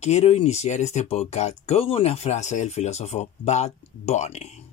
quiero iniciar este podcast con una frase del filósofo Bad Bunny.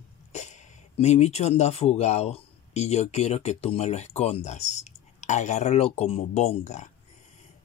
Mi bicho anda fugado y yo quiero que tú me lo escondas. Agárralo como bonga.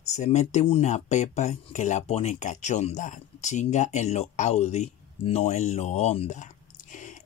Se mete una pepa que la pone cachonda. Chinga en lo Audi, no en lo Honda.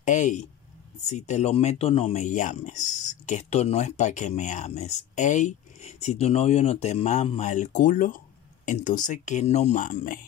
Ey, si te lo meto no me llames, que esto no es para que me ames. Ey, si tu novio no te mama el culo, entonces que no mames.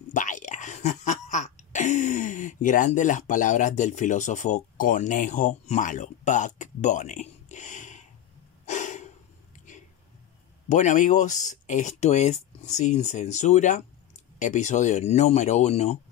Vaya. Grande las palabras del filósofo Conejo Malo, Buck Bunny. Bueno amigos, esto es Sin Censura, episodio número uno.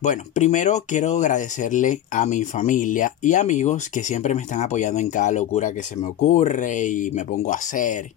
Bueno, primero quiero agradecerle a mi familia y amigos que siempre me están apoyando en cada locura que se me ocurre y me pongo a hacer.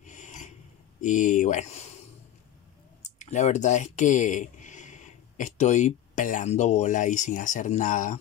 Y bueno, la verdad es que estoy pelando bola y sin hacer nada.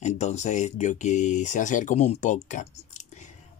Entonces yo quise hacer como un podcast.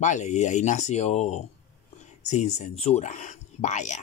Vale, y de ahí nació sin censura. Vaya.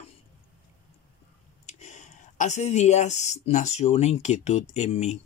Hace días nació una inquietud en mí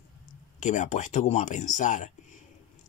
que me ha puesto como a pensar.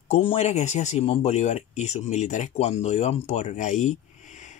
¿Cómo era que hacía Simón Bolívar y sus militares cuando iban por ahí?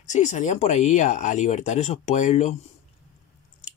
Sí, salían por ahí a, a libertar esos pueblos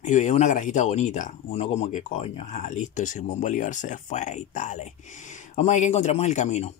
y veía una garajita bonita. Uno como que coño, ah, listo, y Simón Bolívar se fue y tal. Vamos a ver que encontramos el camino.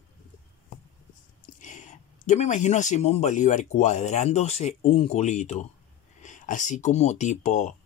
Yo me imagino a Simón Bolívar cuadrándose un culito. Así como tipo.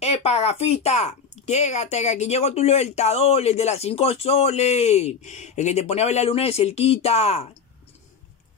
¡Epa, gafita! Llégate, que aquí llegó tu libertador, el de las cinco soles. El que te pone a ver la luna de cerquita.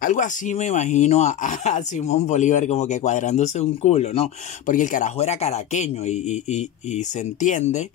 Algo así me imagino a, Simón Bolívar como que cuadrándose un culo, ¿no? Porque el carajo era caraqueño y, se entiende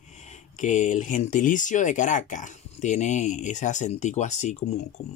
que el gentilicio de Caracas tiene ese acentico así como, como,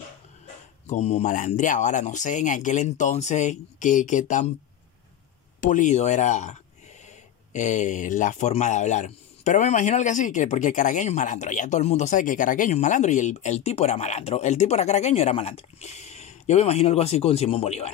como malandreado. Ahora no sé en aquel entonces qué, tan pulido era eh, la forma de hablar. Pero me imagino algo así, que porque el caraqueño es malandro. Ya todo el mundo sabe que el caraqueño es malandro y el, el tipo era malandro. El tipo era caraqueño era malandro. Yo me imagino algo así con Simón Bolívar.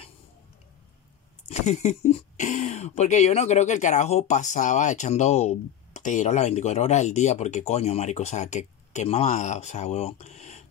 porque yo no creo que el carajo pasaba echando tiros las 24 horas del día. Porque coño, marico, o sea, que, mamada, o sea, huevón.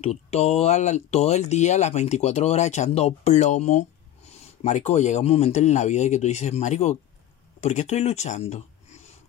Tú toda todo el día, las 24 horas echando plomo. Marico, llega un momento en la vida que tú dices, Marico, ¿por qué estoy luchando?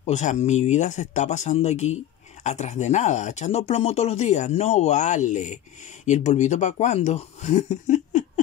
O sea, mi vida se está pasando aquí atrás de nada, echando plomo todos los días. No vale. ¿Y el polvito para cuándo?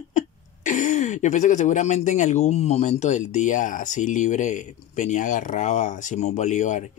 Yo pienso que seguramente en algún momento del día así libre venía agarraba a Simón Bolívar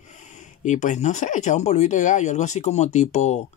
y pues no sé, echaba un polvito de gallo, algo así como tipo,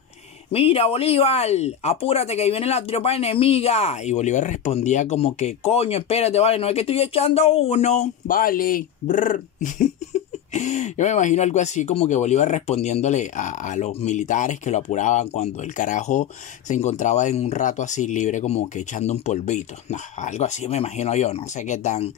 mira Bolívar, apúrate que ahí viene la tropa enemiga. Y Bolívar respondía como que, coño, espérate, vale, no es que estoy echando uno, vale. Yo me imagino algo así como que Bolívar respondiéndole a, los militares que lo apuraban cuando el carajo se encontraba en un rato así libre como que echando un polvito. Algo así me imagino yo, no sé qué tan,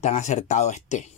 tan acertado esté.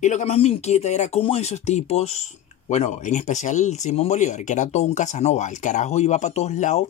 Y lo que más me inquieta era cómo esos tipos, bueno, en especial Simón Bolívar, que era todo un Casanova, el carajo iba para todos lados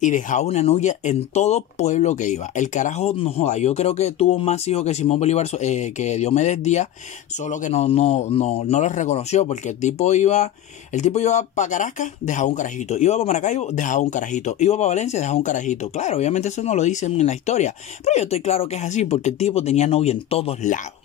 y dejaba una novia en todo pueblo que iba. El carajo no joda, yo creo que tuvo más hijos que Simón Bolívar, eh, que Diomedes Díaz, solo que no, no, no, no los reconoció, porque el tipo iba, el tipo iba para Caracas, dejaba un carajito, iba para Maracaibo, dejaba un carajito, iba para Valencia, dejaba un carajito. Claro, obviamente eso no lo dicen en la historia, pero yo estoy claro que es así, porque el tipo tenía novia en todos lados.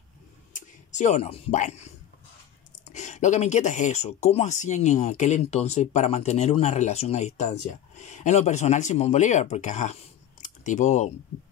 ¿Sí o no? Bueno. Lo que me inquieta es eso, ¿cómo hacían en aquel entonces para mantener una relación a distancia? En lo personal, Simón Bolívar, porque ajá, tipo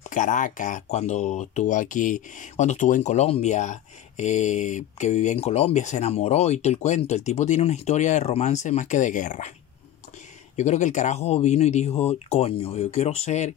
Caracas, cuando estuvo aquí, cuando estuvo en Colombia, eh, que vivía en Colombia, se enamoró y todo el cuento. El tipo tiene una historia de romance más que de guerra. Yo creo que el carajo vino y dijo, coño, yo quiero ser...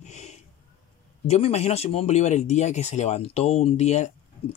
Yo me imagino a Simón Bolívar el día que se levantó un día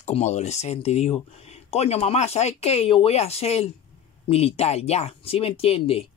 como adolescente y dijo, coño mamá, ¿sabes qué? Yo voy a ser militar, ya, ¿sí me entiende?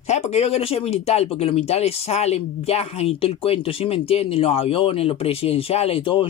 ¿Sabes por qué yo quiero ser militar? Porque los militares salen, viajan y todo el cuento, ¿sí me entienden? Los aviones, los presidenciales, todo,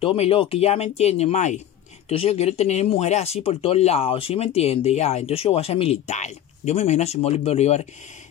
todo me que ya me entienden, May. Entonces yo quiero tener mujeres así por todos lados, ¿sí me entiende? Ya, entonces yo voy a ser militar. Yo me imagino a Simón Bolívar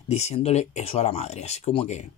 diciéndole eso a la madre, así como que,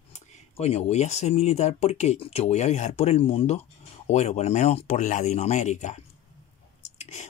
coño, voy a ser militar porque yo voy a viajar por el mundo, o bueno, por lo menos por Latinoamérica.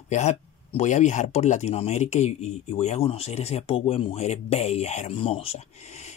Voy a voy a viajar por Latinoamérica y, voy a conocer ese poco de mujeres bellas, hermosas.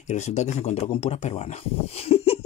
Y resulta que se encontró con puras peruanas.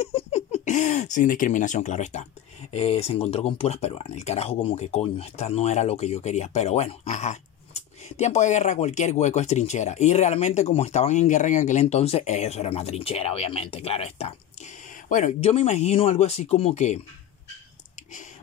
Sin discriminación, claro está. Eh, se encontró con puras peruanas. El carajo como que coño, esta no era lo que yo quería. Pero bueno, ajá. Tiempo de guerra, cualquier hueco es trinchera. Y realmente como estaban en guerra en aquel entonces, eso era una trinchera, obviamente, claro está. Bueno, yo me imagino algo así como que...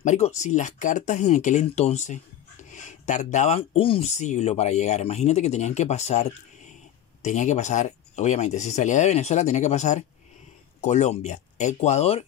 Marico, si las cartas en aquel entonces tardaban un siglo para llegar. Imagínate que tenían que pasar, tenía que pasar, obviamente, si salía de Venezuela tenía que pasar Colombia, Ecuador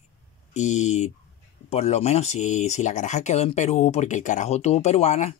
y por lo menos si, si la caraja quedó en Perú porque el carajo tuvo peruana,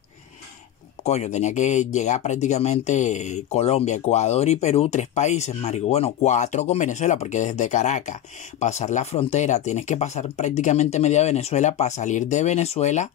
coño, tenía que llegar prácticamente Colombia, Ecuador y Perú, tres países, marico. Bueno, cuatro con Venezuela, porque desde Caracas, pasar la frontera, tienes que pasar prácticamente media Venezuela para salir de Venezuela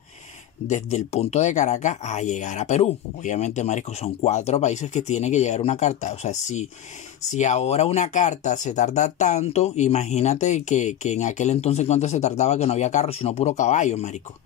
desde el punto de Caracas a llegar a Perú. Obviamente, Marisco, son cuatro países que tiene que llegar una carta. O sea, si, si ahora una carta se tarda tanto, imagínate que, en aquel entonces cuánto se tardaba que no había carro, sino puro caballo, Marico.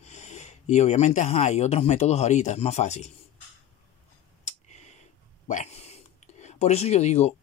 Y obviamente, hay otros métodos ahorita, es más fácil. Bueno, por eso yo digo,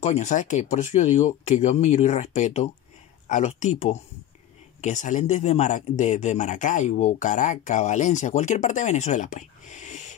coño, ¿sabes qué? Por eso yo digo que yo admiro y respeto a los tipos que salen desde, Maracaibo, Caracas, Valencia, cualquier parte de Venezuela, pues.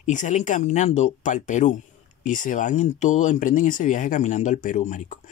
Y salen caminando para el Perú. Y se van en todo, emprenden ese viaje caminando al Perú, marico.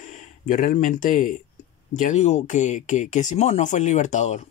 Yo realmente, yo digo que, que, Simón no fue el libertador.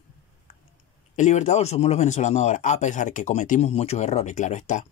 El libertador somos los venezolanos ahora, a pesar que cometimos muchos errores, claro está.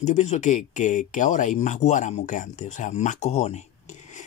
Yo pienso que, que, que ahora hay más guáramo que antes, o sea, más cojones.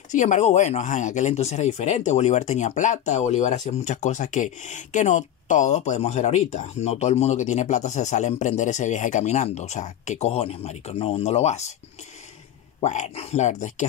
Sin embargo, bueno, en aquel entonces era diferente. Bolívar tenía plata, Bolívar hacía muchas cosas que, que no todos podemos hacer ahorita. No todo el mundo que tiene plata se sale a emprender ese viaje caminando. O sea, ¿qué cojones, marico? No, no lo hace. Bueno, la verdad es que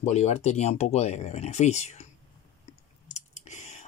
Bolívar tenía un poco de, beneficio.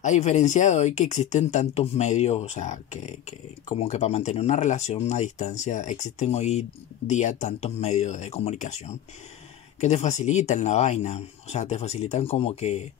A diferencia de hoy que existen tantos medios, o sea, que, que, como que para mantener una relación a distancia, existen hoy día tantos medios de comunicación que te facilitan la vaina. O sea, te facilitan como que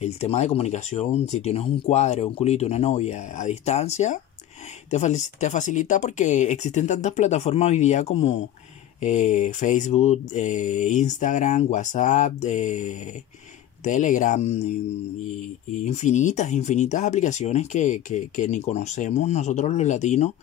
el tema de comunicación, si tienes un cuadro, un culito, una novia a distancia, te, te facilita porque existen tantas plataformas hoy día como eh, Facebook, eh, Instagram, WhatsApp, eh, Telegram y, infinitas, infinitas aplicaciones que, que, que ni conocemos nosotros los latinos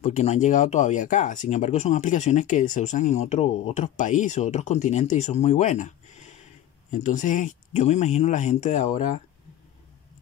porque no han llegado todavía acá. Sin embargo, son aplicaciones que se usan en otro, otros países, otros continentes y son muy buenas. Entonces, yo me imagino la gente de ahora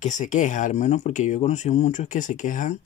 que se queja, al menos porque yo he conocido muchos que se quejan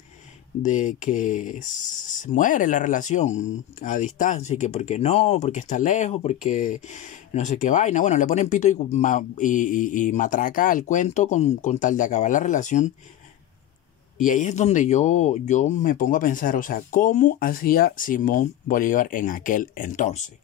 de que se muere la relación a distancia y que porque no, porque está lejos, porque no sé qué vaina. Bueno, le ponen pito y, y, matraca al cuento con, con tal de acabar la relación y ahí es donde yo, yo me pongo a pensar, o sea, ¿cómo hacía Simón Bolívar en aquel entonces?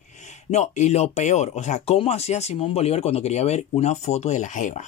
No, y lo peor, o sea, ¿cómo hacía Simón Bolívar cuando quería ver una foto de la Jeva?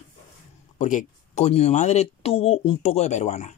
Porque coño de madre tuvo un poco de peruana.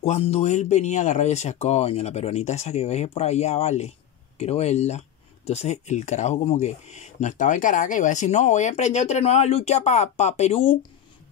Cuando él venía a agarrar y decía, coño, la peruanita esa que ves por allá, vale, quiero verla. Entonces el carajo como que no estaba en Caracas y iba a decir, no, voy a emprender otra nueva lucha para pa Perú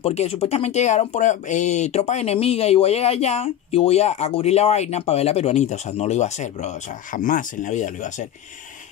porque supuestamente llegaron por eh, tropas enemigas y voy a llegar allá y voy a, cubrir la vaina para ver la peruanita. O sea, no lo iba a hacer, bro. O sea, jamás en la vida lo iba a hacer.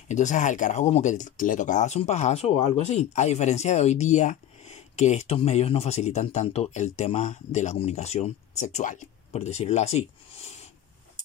Entonces al carajo como que le tocaba hacer un pajazo o algo así. A diferencia de hoy día que estos medios no facilitan tanto el tema de la comunicación sexual, por decirlo así.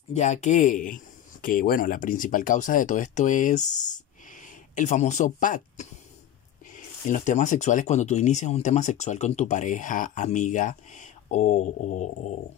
Ya que, que bueno, la principal causa de todo esto es el famoso PAD en los temas sexuales, cuando tú inicias un tema sexual con tu pareja, amiga o, o,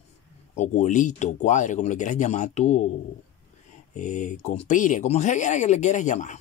o culito, cuadre, como lo quieras llamar tú, eh, compire, como sea que le quieras llamar.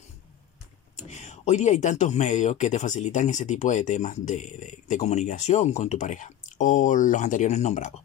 Hoy día hay tantos medios que te facilitan ese tipo de temas de, comunicación con tu pareja o los anteriores nombrados.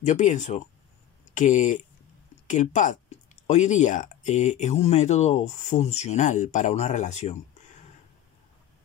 Yo pienso que, el pad hoy día eh, es un método funcional para una relación.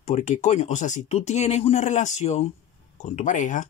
Porque, coño, o sea, si tú tienes una relación con tu pareja,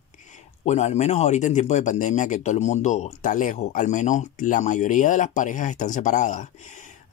bueno, al menos ahorita en tiempo de pandemia que todo el mundo está lejos, al menos la mayoría de las parejas están separadas.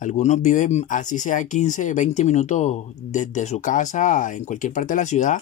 Algunos viven así sea 15, 20 minutos desde su casa en cualquier parte de la ciudad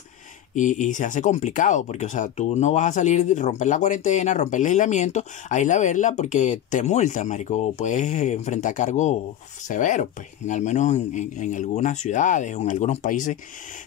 y, se hace complicado porque, o sea, tú no vas a salir, romper la cuarentena, romper el aislamiento, a ir a verla porque te multa, marico, puedes enfrentar cargos severos, pues, al menos en, algunas ciudades o en algunos países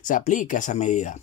se aplica esa medida.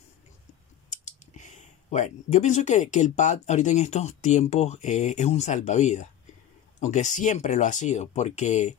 Bueno, yo pienso que, el pad ahorita en estos tiempos eh, es un salvavidas, aunque siempre lo ha sido, porque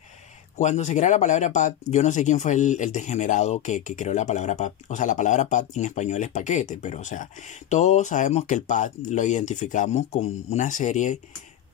cuando se crea la palabra pad, yo no sé quién fue el, degenerado que, creó la palabra pad. O sea, la palabra pad en español es paquete, pero o sea, todos sabemos que el pad lo identificamos con una serie,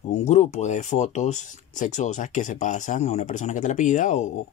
un grupo de fotos sexosas que se pasan a una persona que te la pida o,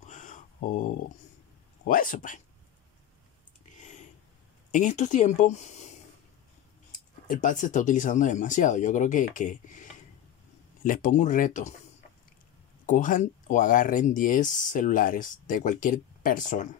o, o eso, pues. En estos tiempos, el pad se está utilizando demasiado. Yo creo que, que les pongo un reto cojan o agarren 10 celulares de cualquier persona.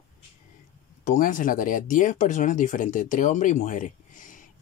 Pónganse en la tarea 10 personas diferentes, entre hombres y mujeres.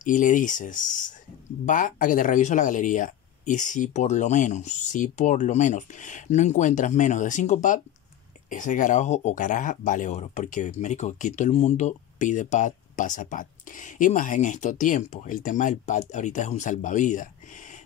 Y le dices, va a que te reviso la galería. Y si por lo menos, si por lo menos no encuentras menos de 5 pad, ese carajo o caraja vale oro. Porque, médico, aquí todo el mundo pide pad, pasa pad. Y más en estos tiempos, el tema del pad ahorita es un salvavidas.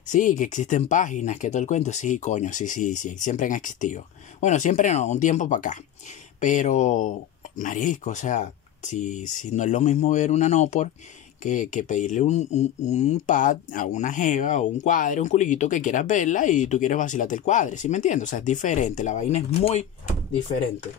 Sí, que existen páginas, que todo el cuento. Sí, coño, sí, sí, sí, siempre han existido. Bueno, siempre no, un tiempo para acá. Pero, marisco, o sea, si, si no es lo mismo ver una no por que, que pedirle un, un, un, pad a una jeva o un cuadre, un culito que quieras verla y tú quieres vacilarte el cuadre, ¿sí me entiendes? O sea, es diferente, la vaina es muy diferente.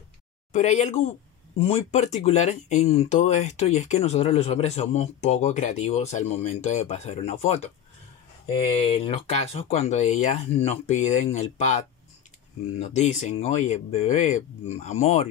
Pero hay algo muy particular en todo esto y es que nosotros los hombres somos poco creativos al momento de pasar una foto. Eh, en los casos cuando ellas nos piden el pad, nos dicen, oye, bebé, amor,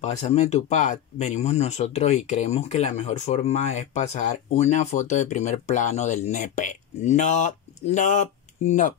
pásame tu pad, venimos nosotros y creemos que la mejor forma es pasar una foto de primer plano del nepe. No, no, no.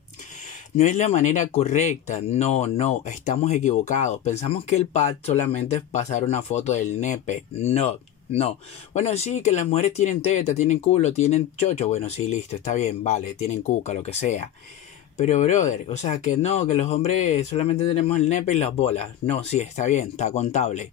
No es la manera correcta, no, no, estamos equivocados. Pensamos que el pad solamente es pasar una foto del nepe. No, no. Bueno, sí, que las mujeres tienen teta, tienen culo, tienen chocho. Bueno, sí, listo, está bien, vale, tienen cuca, lo que sea. Pero, brother, o sea, que no, que los hombres solamente tenemos el nepe y las bolas. No, sí, está bien, está contable.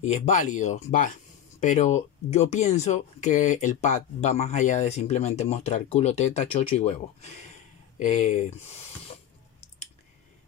Y es válido, va. Pero yo pienso que el pad va más allá de simplemente mostrar culo, teta, chocho y huevo. Eh,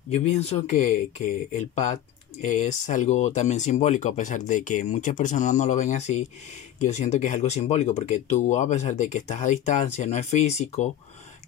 yo pienso que, que el pad es algo también simbólico, a pesar de que muchas personas no lo ven así, yo siento que es algo simbólico, porque tú, a pesar de que estás a distancia, no es físico,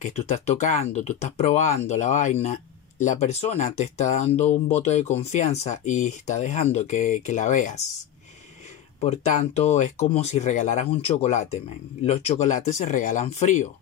que tú estás tocando, tú estás probando la vaina, la persona te está dando un voto de confianza y está dejando que, que la veas. Por tanto, es como si regalaras un chocolate. Los chocolates se regalan frío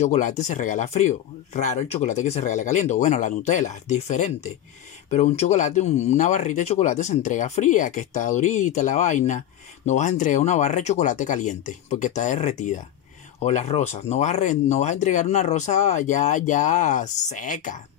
chocolate se regala frío. Raro el chocolate que se regala caliente. Bueno, la Nutella diferente. Pero un chocolate, una barrita de chocolate se entrega fría, que está durita la vaina. No vas a entregar una barra de chocolate caliente, porque está derretida. O las rosas. No vas a, no vas a entregar una rosa ya, ya seca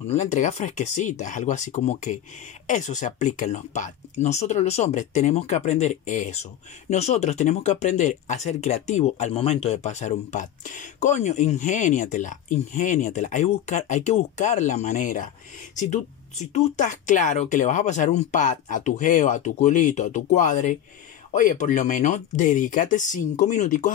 uno la entrega fresquecita, es algo así como que eso se aplica en los pads. Nosotros los hombres tenemos que aprender eso. Nosotros tenemos que aprender a ser creativos al momento de pasar un pad. Coño, ingéniatela, ingéniatela. Hay, buscar, hay que buscar la manera. Si tú, si tú estás claro que le vas a pasar un pad a tu geo, a tu culito, a tu cuadre, Oye, por lo menos dedícate cinco minuticos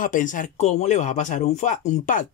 a pensar cómo le vas a pasar un, un pad.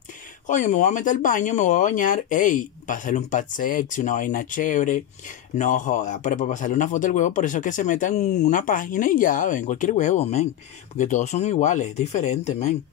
Oye, me voy a meter al baño, me voy a bañar. Ey, pásale un pad sexy, una vaina chévere. No joda, pero para pasarle una foto del huevo, por eso es que se meta en una página y ya, ven, cualquier huevo, men. Porque todos son iguales, es diferente, men.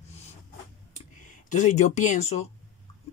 Entonces yo pienso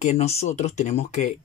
que nosotros tenemos que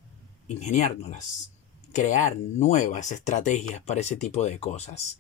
ingeniárnoslas, crear nuevas estrategias para ese tipo de cosas.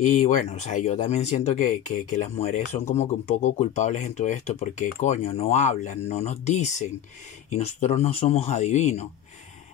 Y bueno, o sea, yo también siento que, que, las mujeres son como que un poco culpables en todo esto porque, coño, no hablan, no nos dicen y nosotros no somos adivinos.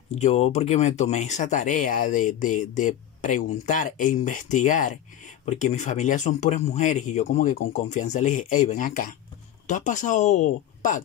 Yo porque me tomé esa tarea de, de, de preguntar e investigar, porque mi familia son puras mujeres y yo como que con confianza le dije, hey, ven acá, ¿tú has pasado Pat?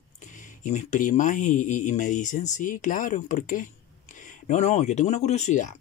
Y mis primas y me dicen, sí, claro, ¿por qué? No, no, yo tengo una curiosidad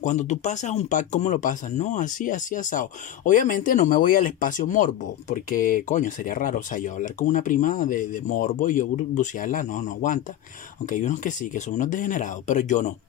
cuando tú pasas un pack, ¿cómo lo pasas? No, así, así, asado. Obviamente no me voy al espacio morbo, porque, coño, sería raro. O sea, yo hablar con una prima de, de morbo y yo bucearla, no, no aguanta. Aunque hay unos que sí, que son unos degenerados, pero yo no.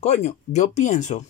Coño, yo pienso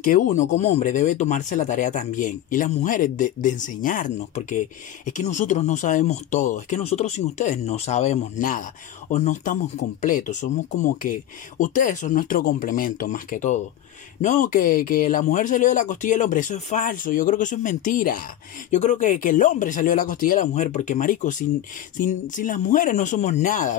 que uno como hombre debe tomarse la tarea también y las mujeres de, enseñarnos porque es que nosotros no sabemos todo es que nosotros sin ustedes no sabemos nada o no estamos completos somos como que ustedes son nuestro complemento más que todo. No que, que la mujer salió de la costilla del hombre eso es falso yo creo que eso es mentira. Yo creo que, que el hombre salió de la costilla de la mujer porque marico sin, sin, sin las mujeres no somos nada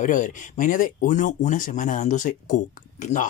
brother. Imagínate uno una semana dándose cook no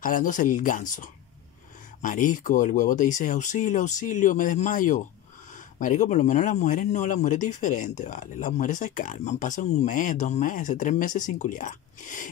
jalándose el ganso Marisco, el huevo te dice auxilio, auxilio, me desmayo. Marico, por lo menos las mujeres no, las mujeres diferentes, ¿vale? Las mujeres se calman, pasan un mes, dos meses, tres meses sin culiar.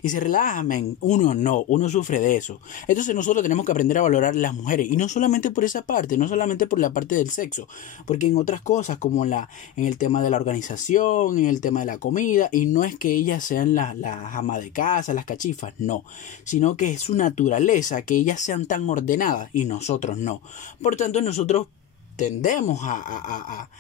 Y se relajan, uno no, uno sufre de eso. Entonces nosotros tenemos que aprender a valorar las mujeres. Y no solamente por esa parte, no solamente por la parte del sexo, porque en otras cosas, como la, en el tema de la organización, en el tema de la comida, y no es que ellas sean las la ama de casa, las cachifas, no, sino que es su naturaleza que ellas sean tan ordenadas y nosotros no. Por tanto, nosotros tendemos a,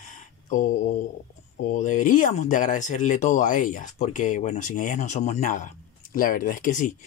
o, o, deberíamos de agradecerle todo a ellas, porque bueno, sin ellas no somos nada. La verdad es que sí.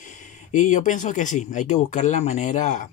Y yo pienso que sí, hay que buscar la manera...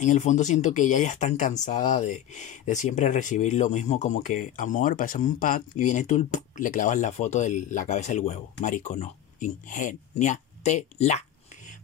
En el fondo siento que ellas ya están cansadas de, de siempre recibir lo mismo como que, amor, pásame un pad y viene tú, le clavas la foto de la cabeza del huevo. Marico, no. Ingeniatela.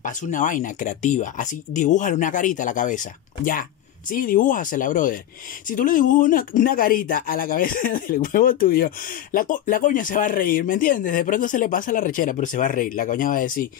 Pasa una vaina creativa. Así, dibújale una carita a la cabeza. Ya. Sí, dibújasela, brother. Si tú le dibujas una, carita a la cabeza del huevo tuyo, la, la coña se va a reír, ¿me entiendes? De pronto se le pasa la rechera, pero se va a reír. La coña va a decir,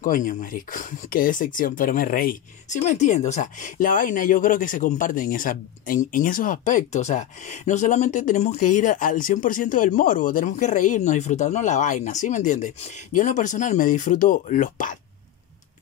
coño, marico, qué decepción, pero me reí. ¿Sí me entiendes? O sea, la vaina yo creo que se comparte en, esa, en, en esos aspectos. O sea, no solamente tenemos que ir al 100% del morbo, tenemos que reírnos, disfrutarnos la vaina, ¿sí me entiendes? Yo en lo personal me disfruto los pads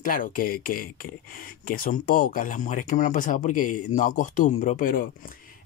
claro, que, que, que, que son pocas las mujeres que me lo han pasado porque no acostumbro, pero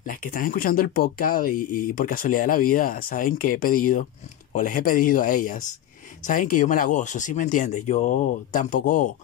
las que están escuchando el podcast y, y, por casualidad de la vida saben que he pedido, o les he pedido a ellas, saben que yo me la gozo, ¿sí me entiendes? Yo tampoco,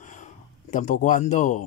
tampoco ando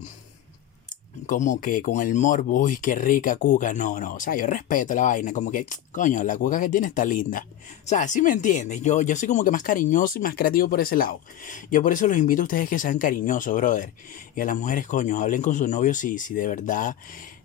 como que con el morbo, uy, qué rica cuca. No, no, o sea, yo respeto la vaina, como que, coño, la cuca que tiene está linda. O sea, sí me entiendes, yo, yo soy como que más cariñoso y más creativo por ese lado. Yo por eso los invito a ustedes que sean cariñosos, brother. Y a las mujeres, coño, hablen con su novio si, si de verdad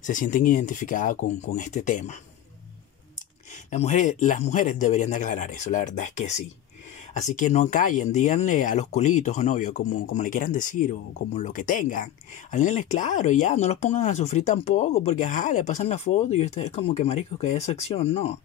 se sienten identificadas con, con este tema. Las mujeres, las mujeres deberían de aclarar eso, la verdad es que sí. Así que no callen, díganle a los culitos o novios, como, como le quieran decir, o como lo que tengan. Háblenles claro, ya, no los pongan a sufrir tampoco, porque ajá, le pasan la foto y ustedes como que mariscos que hay sección, no.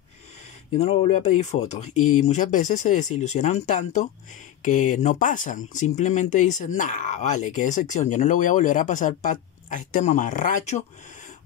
Yo no lo volví a pedir fotos. Y muchas veces se desilusionan tanto que no pasan. Simplemente dicen, nah, vale, qué decepción. Yo no lo voy a volver a pasar a este mamarracho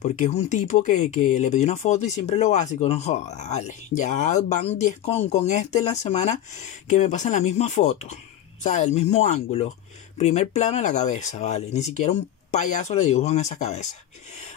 porque es un tipo que, que le pedí una foto y siempre lo básico, no joda, vale. Ya van 10 con, con este la semana que me pasan la misma foto. O sea, el mismo ángulo. Primer plano de la cabeza, vale. Ni siquiera un payaso le dibujan esa cabeza.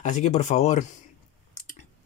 Así que por favor,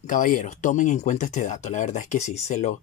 caballeros, tomen en cuenta este dato. La verdad es que sí, se, lo,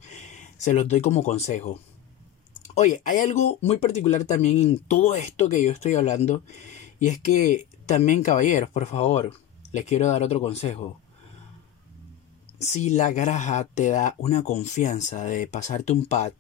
se los doy como consejo. Oye, hay algo muy particular también en todo esto que yo estoy hablando. Y es que también, caballeros, por favor, les quiero dar otro consejo. Si la graja te da una confianza de pasarte un pad,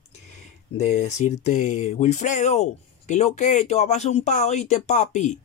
de decirte, Wilfredo, que lo que te va a pasar un pad, oíste, papi.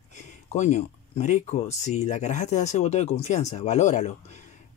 Coño, marico, si la graja te da ese voto de confianza, valóralo.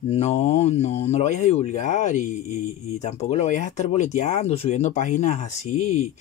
No, no, no lo vayas a divulgar y, y, y tampoco lo vayas a estar boleteando, subiendo páginas así.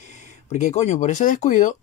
Porque, coño, por ese descuido,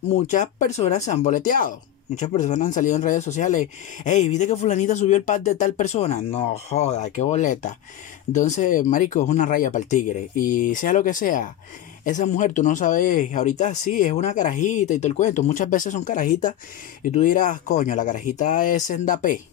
muchas personas se han boleteado. Muchas personas han salido en redes sociales. Hey, ¿viste que fulanita subió el pad de tal persona? No joda, qué boleta. Entonces, marico, es una raya para el tigre. Y sea lo que sea, esa mujer, tú no sabes, ahorita sí, es una carajita y todo el cuento. Muchas veces son carajitas. Y tú dirás, coño, la carajita es Endapé.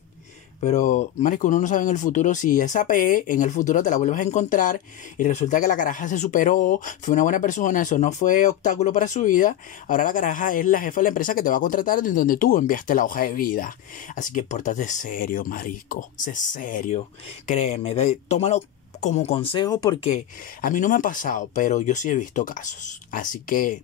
Pero, marico, uno no sabe en el futuro si esa P en el futuro te la vuelves a encontrar y resulta que la caraja se superó, fue una buena persona, eso no fue obstáculo para su vida. Ahora la caraja es la jefa de la empresa que te va a contratar de donde tú enviaste la hoja de vida. Así que pórtate serio, marico. Sé serio. Créeme, tómalo como consejo porque a mí no me ha pasado, pero yo sí he visto casos. Así que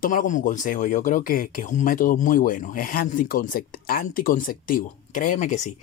tómalo como consejo. Yo creo que, es un método muy bueno. Es anticonceptivo. Créeme que sí.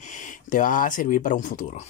Te va a servir para un futuro.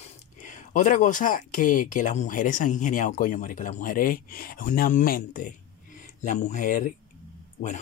Otra cosa que, las mujeres han ingeniado, coño, marico. Las mujeres es una mente. La mujer, bueno,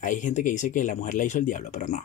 hay gente que dice que la mujer la hizo el diablo, pero no.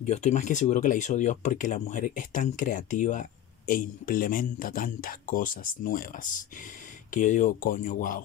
yo estoy más que seguro que la hizo Dios porque la mujer es tan creativa e implementa tantas cosas nuevas que yo digo, coño, wow.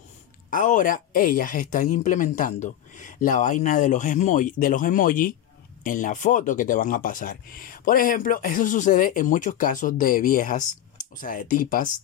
Ahora ellas están implementando la vaina de los, emoji, de los emoji en la foto que te van a pasar. Por ejemplo, eso sucede en muchos casos de viejas, o sea, de tipas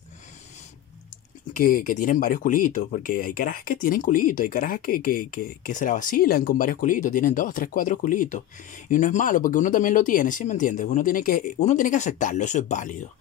que, tienen varios culitos, porque hay carajas que tienen culitos, hay carajas que, que, se la vacilan con varios culitos, tienen dos, tres, cuatro culitos. Y no es malo, porque uno también lo tiene, ¿sí me entiendes? Uno tiene que, uno tiene que aceptarlo, eso es válido.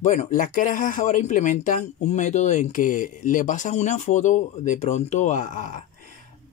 Bueno, las carajas ahora implementan un método en que le pasan una foto de pronto a,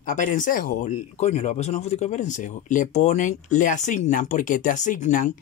a, Perencejo. Coño, le va a pasar una foto a Perencejo. Le ponen, le asignan, porque te asignan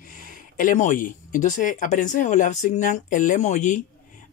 el emoji. Entonces a Perencejo le asignan el emoji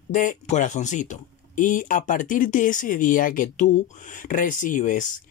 de corazoncito. Y a partir de ese día que tú recibes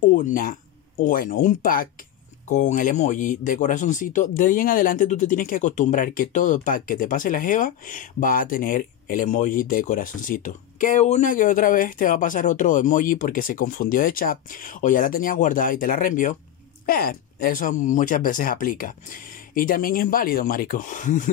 una, bueno, un pack con el emoji de corazoncito, de ahí en adelante tú te tienes que acostumbrar que todo pack que te pase la jeva va a tener el emoji de corazoncito. Que una que otra vez te va a pasar otro emoji porque se confundió de chat o ya la tenía guardada y te la reenvió. Eh, eso muchas veces aplica. Y también es válido, marico.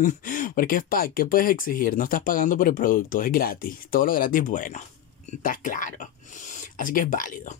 Porque es pack, ¿qué puedes exigir? No estás pagando por el producto, es gratis. Todo lo gratis, bueno. Estás claro. Así que es válido.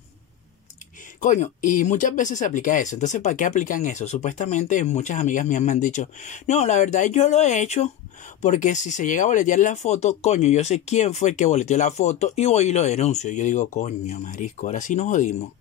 Coño, y muchas veces se aplica eso. Entonces, ¿para qué aplican eso? Supuestamente muchas amigas mías me han dicho, no, la verdad yo lo he hecho porque si se llega a boletear la foto, coño, yo sé quién fue el que boleteó la foto y voy y lo denuncio. Yo digo, coño, marisco, ahora sí nos jodimos.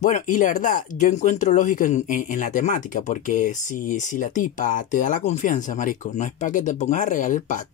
Bueno, y la verdad, yo encuentro lógica en, la temática, porque si, si la tipa te da la confianza, marisco, no es para que te pongas a regalar el pad.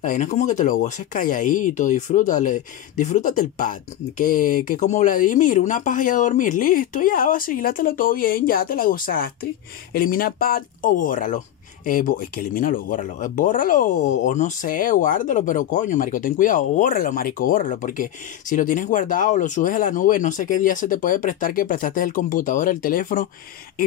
La vaina es como que te lo goces calladito, disfrútale, disfrútate el pad. Que, que como Vladimir, una paja y a dormir, listo, ya vacílatelo todo bien, ya te la gozaste. Elimina pad o bórralo. Eh, es que elimínalo, bórralo. Eh, bórralo o, no sé, guárdalo, pero coño, marico, ten cuidado. Bórralo, marico, bórralo, porque si lo tienes guardado, lo subes a la nube, no sé qué día se te puede prestar que prestaste el computador, el teléfono, y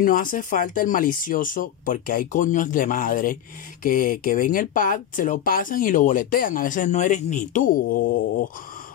no hace falta el malicioso, porque hay coños de madre que, que ven el pad, se lo pasan y lo boletean. A veces no eres ni tú, o,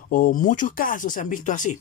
o muchos casos se han visto así.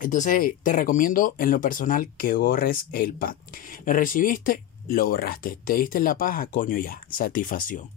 Entonces te recomiendo en lo personal que borres el pad. ¿Le recibiste? Lo borraste, te diste la paja, coño ya, satisfacción.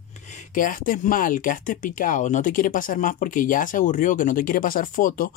Quedaste mal, quedaste picado, no te quiere pasar más porque ya se aburrió, que no te quiere pasar foto,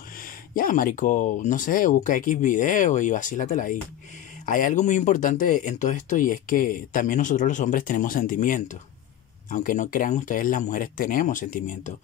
ya, marico, no sé, busca X video y vacílatela ahí. Hay algo muy importante en todo esto y es que también nosotros los hombres tenemos sentimientos. Aunque no crean ustedes, las mujeres tenemos sentimientos.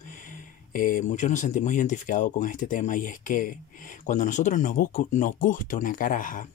Eh, muchos nos sentimos identificados con este tema y es que cuando nosotros nos, nos gusta una caraja,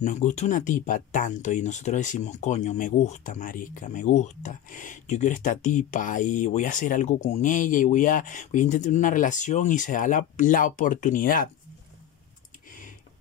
nos gusta una tipa tanto y nosotros decimos, coño, me gusta, marica, me gusta. Yo quiero esta tipa y voy a hacer algo con ella y voy a, voy a intentar una relación y se da la, la oportunidad.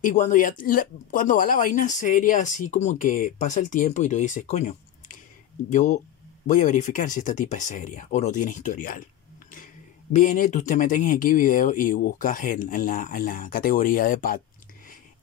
Y cuando ya, cuando va la vaina seria, así como que pasa el tiempo y tú dices, coño, yo voy a verificar si esta tipa es seria o no tiene historial. Viene, tú te metes en X video y buscas en, en, la, en la categoría de Pat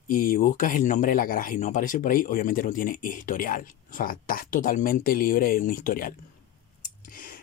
y buscas el nombre de la caraja y no aparece por ahí, obviamente no tiene historial. O sea, estás totalmente libre de un historial.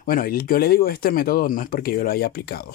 Bueno, yo le digo este método no es porque yo lo haya aplicado,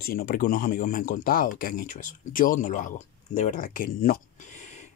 sino porque unos amigos me han contado que han hecho eso. Yo no lo hago, de verdad que no.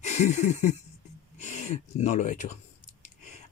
no lo he hecho.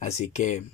Así que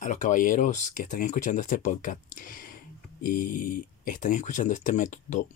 a los caballeros que están escuchando este podcast y están escuchando este método,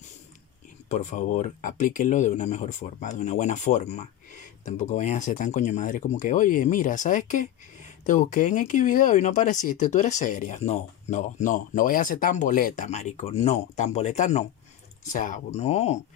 por favor, aplíquenlo de una mejor forma, de una buena forma. Tampoco vayan a ser tan coño madre como que, oye, mira, ¿sabes qué? Te busqué en X video y no apareciste, tú eres seria. No, no, no, no vaya a ser tan boleta, marico. No, tan boleta no. O sea, uno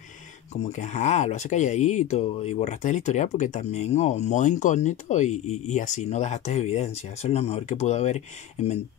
como que, ajá, lo hace calladito y borraste el historial porque también, o modo incógnito y, y, así no dejaste evidencia. Eso es lo mejor que pudo haber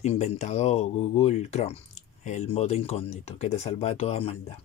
inventado Google Chrome, el modo incógnito, que te salva de toda maldad.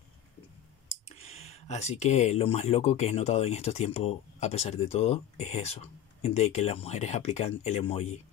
Así que lo más loco que he notado en estos tiempos, a pesar de todo, es eso, de que las mujeres aplican el emoji.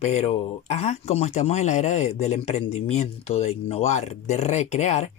Pero, ajá, como estamos en la era del emprendimiento, de innovar, de recrear,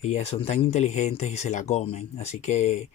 ellas son tan inteligentes y se la comen. Así que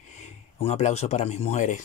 un aplauso para mis mujeres.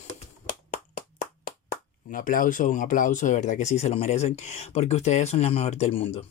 Un aplauso, un aplauso, de verdad que sí se lo merecen, porque ustedes son las mejores del mundo.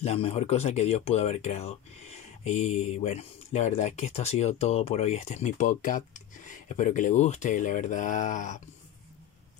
La mejor cosa que Dios pudo haber creado. Y bueno, la verdad que esto ha sido todo por hoy. Este es mi podcast. Espero que le guste. La verdad,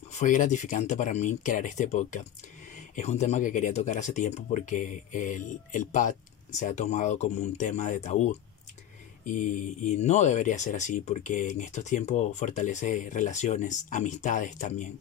fue gratificante para mí crear este podcast. Es un tema que quería tocar hace tiempo porque el, el PAD se ha tomado como un tema de tabú. Y, y, no debería ser así porque en estos tiempos fortalece relaciones, amistades también.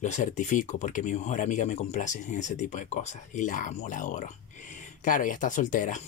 Lo certifico porque mi mejor amiga me complace en ese tipo de cosas y la amo, la adoro. Claro, ella está soltera,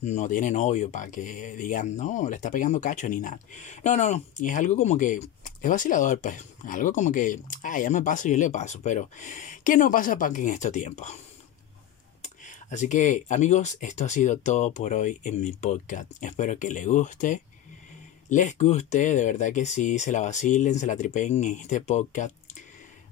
no tiene novio para que digan, no, le está pegando cacho ni nada. No, no, no. Y es algo como que es vacilador, pues. Algo como que, ah, ya me paso, yo le paso. Pero, ¿qué no pasa para que en estos tiempos? Así que, amigos, esto ha sido todo por hoy en mi podcast. Espero que les guste. Les guste, de verdad que sí, se la vacilen, se la tripen en este podcast.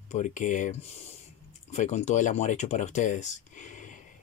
Porque fue con todo el amor hecho para ustedes.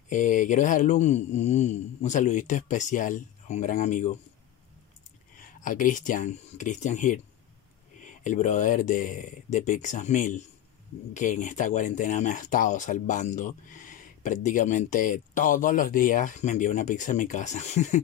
Eh, quiero dejarle un, un, saludito especial a un gran amigo, a Christian, Christian Hirt, el brother de, de Pixas Mill, que en esta cuarentena me ha estado salvando. Prácticamente todos los días me envía una pizza a mi casa.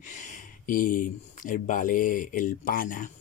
y el vale, el pana,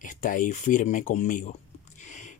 está ahí firme conmigo.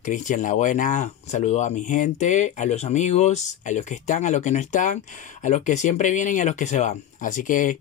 Cristian La Buena, saludo a mi gente, a los amigos, a los que están, a los que no están, a los que siempre vienen y a los que se van. Así que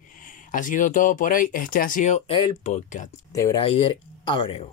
ha sido todo por hoy. Este ha sido el podcast de Brider Abreu.